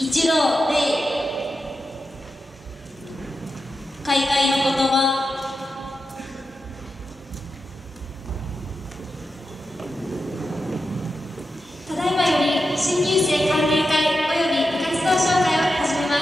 一同で開会の言葉。ただいまより新入生歓迎会および部活動紹介を始めま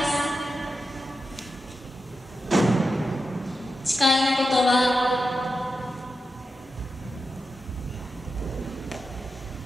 す。誓いの言葉。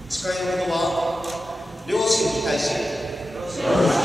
誓いの言葉。両親に対し。両親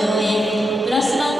上映プラスワン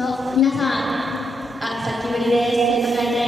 と皆さん、あ、久しぶりです。生徒会で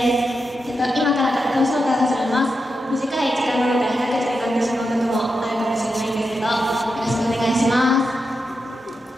す。えっと、今から学校紹介を始めます。短い時間なので早口で感じてしまうこともあるかもしれないんですけど、よろしくお願いします。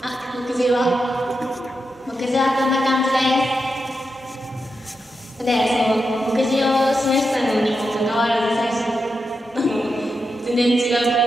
あ、目次は？目次はこんな感じです。で、その目次を示したのにもかかわらず最初、全然違う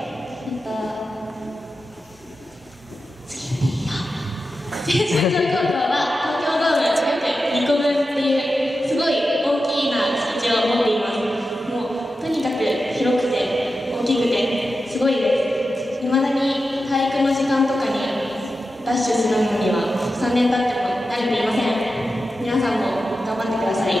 たちのよには3年経っても慣れていません。皆さんも頑張ってください。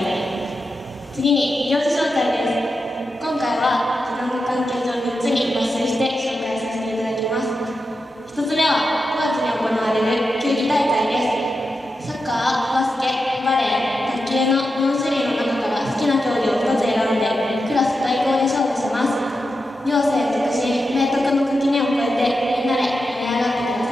次に医療事紹介です。今回は時間の関係上3つに抜粋して紹介させていただきます。1つ目は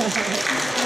ハハハハ!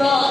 더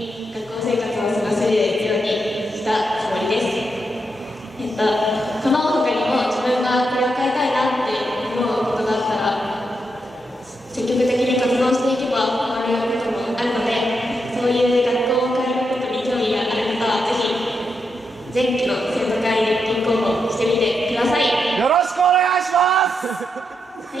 は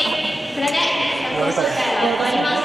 い、これで参考紹介は終わります。